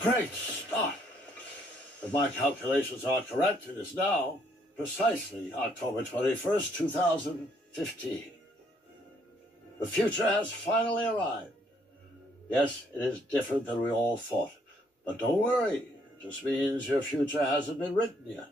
Great start. If my calculations are correct, it is now precisely October 21st, 2015. The future has finally arrived. Yes, it is different than we all thought. But don't worry, it just means your future hasn't been written yet.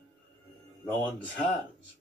No one's has.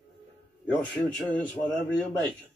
Your future is whatever you make it.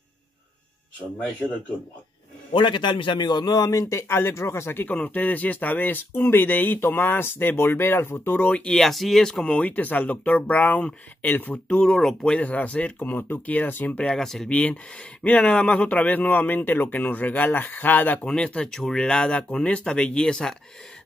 So make it a good one. Hola, ¿qué tal mis amigos? Nuevamente Alex Rojas aquí con ustedes y esta vez un videíto más de Volver al Futuro y así es como oíste al Dr. Brown, el futuro lo puedes hacer como tú quieras, siempre hagas el bien. Mira nada más otra vez nuevamente lo que nos regala Jada con esta chulada, con esta belleza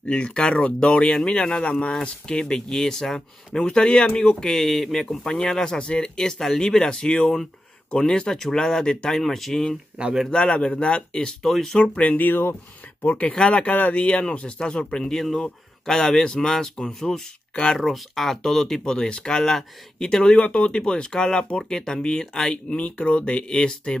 el carro Dorian. Mira nada más qué belleza. Me gustaría, amigo, que me acompañaras a hacer esta liberación con esta chulada de Time Machine. La verdad, la verdad, estoy sorprendido porque cada, cada día nos está sorprendiendo cada vez más con sus carros a todo tipo de escala. Y te lo digo a todo tipo de escala porque también hay micro de este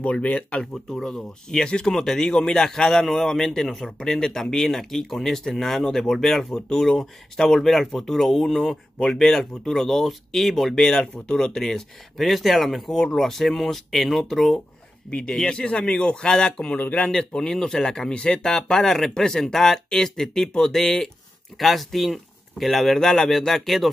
Volver al Futuro 2 y así es como te digo mira Jada nuevamente nos sorprende también aquí con este nano de Volver al Futuro. Está Volver al Futuro 1 Volver al Futuro 2 y Volver al Futuro 3 pero este a lo mejor lo hacemos en otro Video. Y así es amigo Jada como los grandes poniéndose la camiseta para representar este tipo de casting que la verdad, la verdad quedo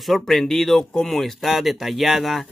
sorprendido cómo está detallada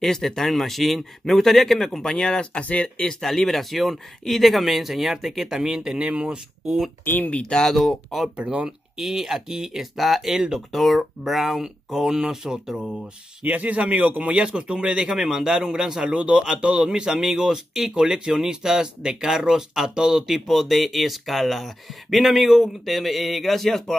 este Time Machine. Me gustaría que me acompañaras a hacer esta liberación y déjame enseñarte que también tenemos un invitado, oh, perdón, y aquí está el Dr. Brown con nosotros. Y así es amigo, como ya es costumbre, déjame mandar un gran saludo a todos mis amigos y coleccionistas de carros a todo tipo de escala. Bien amigo, eh, gracias por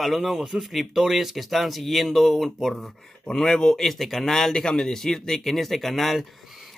a los nuevos suscriptores que están siguiendo por, por nuevo este canal. Déjame decirte que en este canal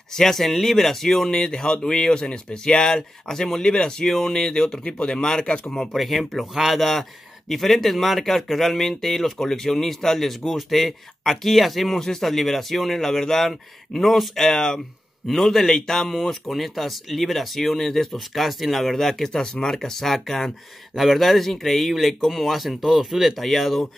se hacen liberaciones de Hot Wheels en especial, hacemos liberaciones de otro tipo de marcas como por ejemplo Hada, diferentes marcas que realmente los coleccionistas les guste. Aquí hacemos estas liberaciones, la verdad, nos... Eh, nos deleitamos con estas liberaciones de estos castings, la verdad que estas marcas sacan, la verdad es increíble cómo hacen todo su detallado,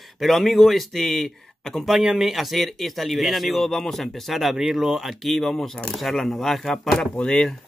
pero amigo, este, acompáñame a hacer esta liberación. Bien amigos, vamos a empezar a abrirlo aquí, vamos a usar la navaja para poder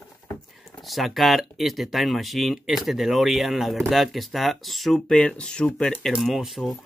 sacar este Time Machine, este DeLorean. La verdad que está súper, súper hermoso.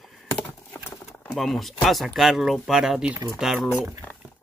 Vamos a sacarlo para disfrutarlo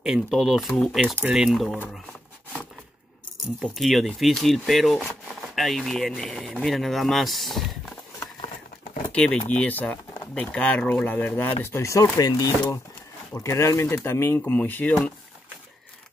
en todo su esplendor. Un poquillo difícil, pero ahí viene. Mira nada más. Qué belleza de carro, la verdad. Estoy sorprendido. Porque realmente también como hicieron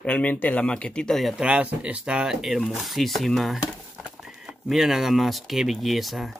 Realmente la maquetita de atrás está hermosísima. Mira nada más qué belleza.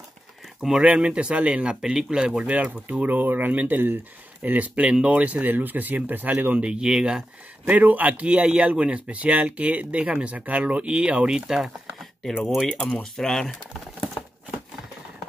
Como realmente sale en la película de Volver al Futuro. Realmente el, el esplendor ese de luz que siempre sale donde llega. Pero aquí hay algo en especial que déjame sacarlo y ahorita te lo voy a mostrar.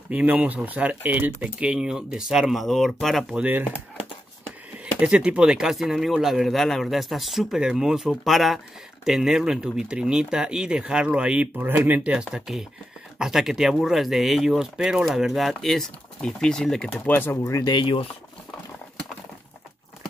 Y vamos a usar el pequeño desarmador para poder este tipo de casting, amigo, la verdad, la verdad está súper hermoso para tenerlo en tu vitrinita y dejarlo ahí por realmente hasta que hasta que te aburras de ellos, pero la verdad es difícil de que te puedas aburrir de ellos.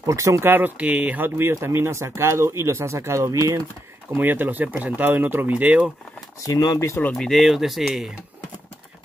Porque son carros que Hot Wheels también ha sacado y los ha sacado bien, como ya te los he presentado en otro video. Si no han visto los videos de ese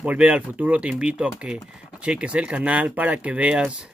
Volver al Futuro, te invito a que cheques el canal para que veas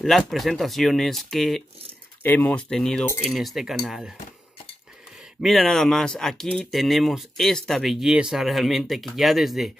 las presentaciones que hemos tenido en este canal. Mira nada más, aquí tenemos esta belleza realmente que ya desde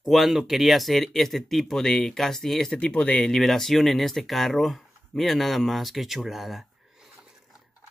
cuando quería hacer este tipo de casting, este tipo de liberación en este carro. Mira nada más, qué chulada.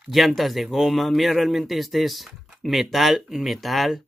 Llantas de goma, mira realmente este es metal, metal.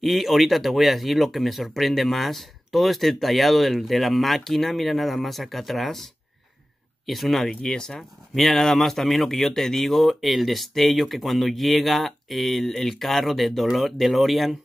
Y ahorita te voy a decir lo que me sorprende más. Todo este tallado de, de la máquina, mira nada más acá atrás es una belleza. Mira nada más también lo que yo te digo, el destello que cuando llega el, carro de DeLorean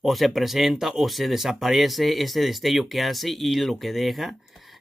o se presenta o se desaparece ese destello que hace y lo que deja.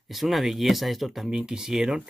Es una belleza esto también que hicieron.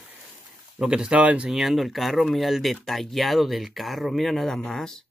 Lo que te estaba enseñando el carro, mira el detallado del carro, mira nada más.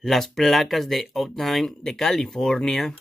Las placas de Uptime de California.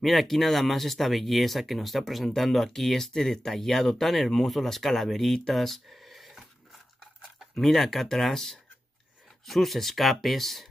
Mira aquí nada más esta belleza que nos está presentando aquí, este detallado tan hermoso, las calaveritas. Mira acá atrás, sus escapes.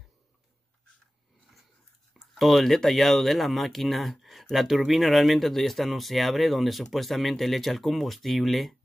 Todo el detallado de la máquina. La turbina realmente todavía esta no se abre, donde supuestamente le echa el combustible.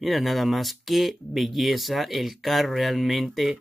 Mira nada más qué belleza. El carro realmente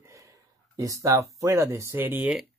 está fuera de serie.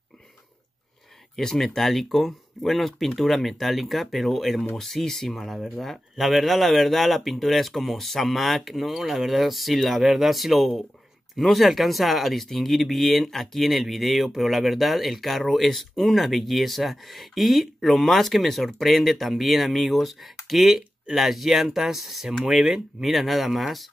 Es metálico. Bueno, es pintura metálica, pero hermosísima, la verdad. La verdad, la verdad, la pintura es como Samak, ¿no? La verdad, sí, la verdad, sí lo... No se alcanza a distinguir bien aquí en el video, pero la verdad el carro es una belleza. Y lo más que me sorprende también, amigos, que las llantas se mueven, mira nada más.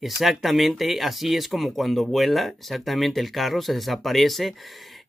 Exactamente así es como cuando vuela, exactamente el carro se desaparece.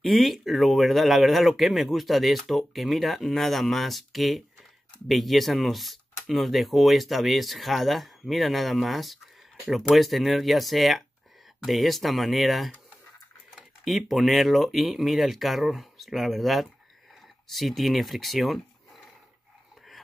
Y lo verdad, la verdad lo que me gusta de esto, que mira nada más que belleza nos, nos dejó esta vez Jada. Mira nada más. Lo puedes tener ya sea de esta manera y ponerlo y mira el carro, la verdad, si tiene fricción.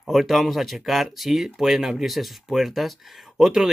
Ahorita vamos a checar si pueden abrirse sus puertas. Otro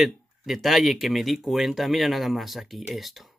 detalle que me di cuenta, mira nada más aquí esto.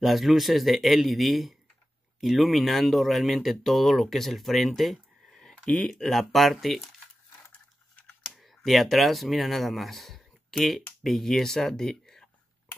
Las luces de LED iluminando realmente todo lo que es el frente y la parte de atrás, mira nada más. Qué belleza de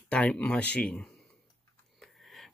Time Machine.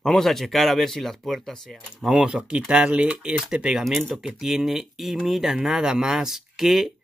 Vamos a checar a ver si las puertas se abren. Vamos a quitarle este pegamento que tiene. Y mira nada más qué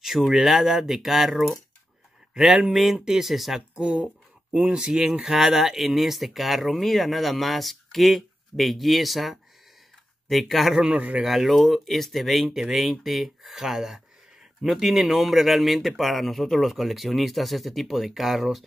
chulada de carro. Realmente se sacó un 100 Jada en este carro. Mira nada más qué belleza de carro nos regaló este 2020 Jada. No tiene nombre realmente para nosotros los coleccionistas este tipo de carros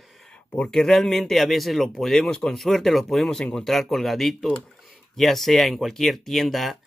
porque realmente a veces lo podemos, con suerte lo podemos encontrar colgadito, ya sea en cualquier tienda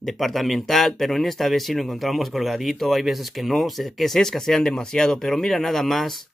departamental, pero en esta vez sí lo encontramos colgadito, hay veces que no, que se escasean demasiado, pero mira nada más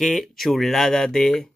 qué chulada de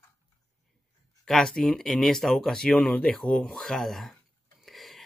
casting en esta ocasión nos dejó Jada.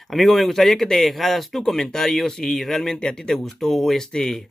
Amigo, me gustaría que te dejaras tu comentario si realmente a ti te gustó este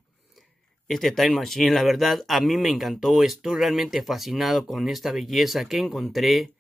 este Time Machine. La verdad, a mí me encantó. Estoy realmente fascinado con esta belleza que encontré.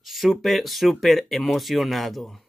Súper, súper emocionado.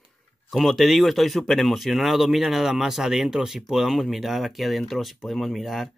Como te digo, estoy súper emocionado. Mira nada más adentro, si podamos mirar aquí adentro, si podemos mirar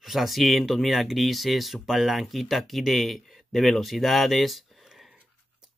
sus asientos, mira grises, su palanquita aquí de, de velocidades.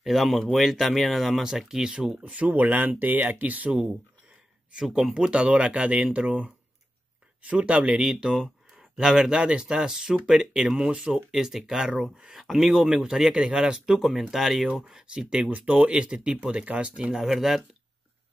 Le damos vuelta, mira nada más aquí su, su volante, aquí su, su computadora acá adentro su tablerito. La verdad está súper hermoso este carro. Amigo, me gustaría que dejaras tu comentario si te gustó este tipo de casting. La verdad,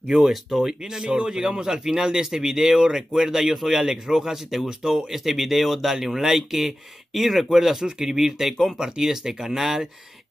yo estoy Bien amigos, llegamos al final de este video. Recuerda, yo soy Alex Rojas. Si te gustó este video, dale un like. Y recuerda suscribirte, y compartir este canal.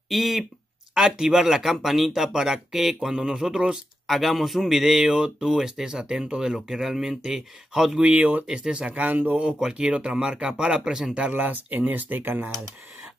Y activar la campanita para que cuando nosotros hagamos un video, tú estés atento de lo que realmente Hot Wheels esté sacando o cualquier otra marca para presentarlas en este canal.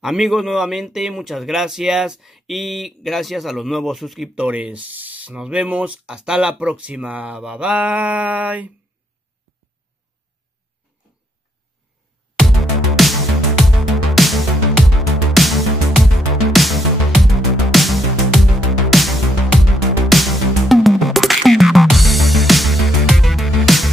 Amigos, nuevamente muchas gracias y gracias a los nuevos suscriptores. Nos vemos hasta la próxima. Bye bye.